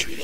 Je suis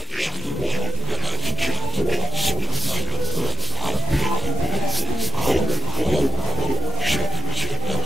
un peu plus de temps.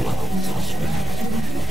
今のですよ。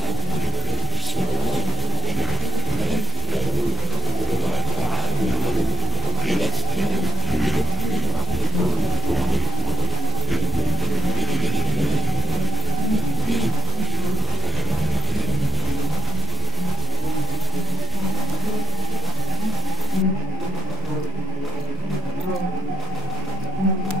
Purpose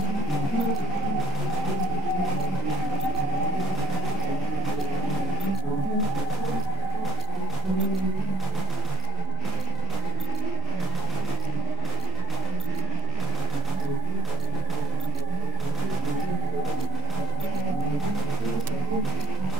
to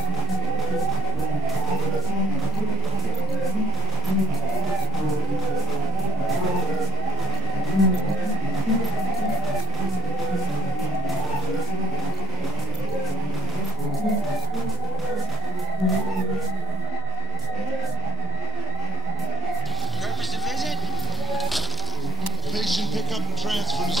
Patient pickup and transfers.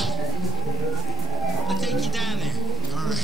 I'll take you down there. All right.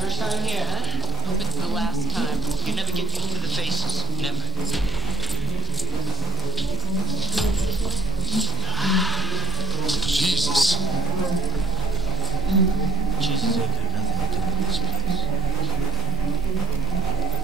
First time here, huh? Hope it's the last time. You never get used to the faces. Never. Jesus. Jesus ain't got nothing to do with this place. Thank you.